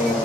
It's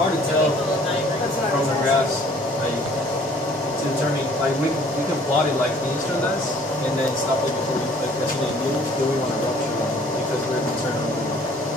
hard to tell from the graphs, like to determine, like we we can plot it like instrument does, and then stop it before we when it moves. Do we want to rupture because we're concerned on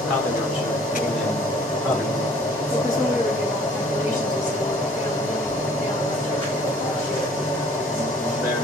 how they rupture and how they. Because doing all the calculations, we said, well, if we don't limit, if we don't limit, Very.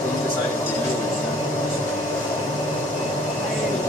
They decided to do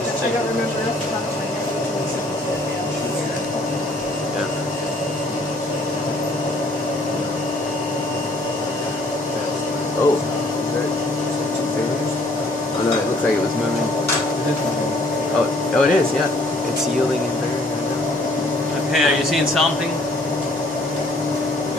it. I, I don't remember off the top of my head which ones it was that bad. Oh. Is that fingers? Oh no, it looks like it was moving. Oh, oh, it is. Yeah, it's yielding in there. right Okay, are you seeing something?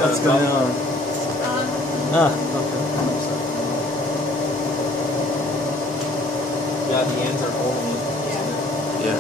What's going on? Um, Ah. Yeah, the ends are holding it. Yeah. Yeah.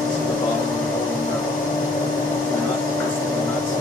This is the bottom one holding up. The nut, the nuts.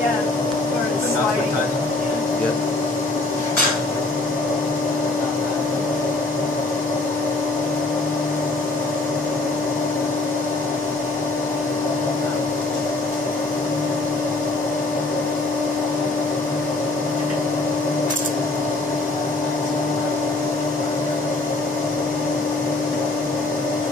Yeah, or The it's nuts are sliding. tight.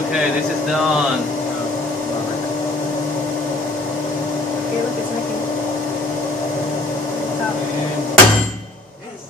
Okay, this is done. Okay, making.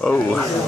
Oh. oh.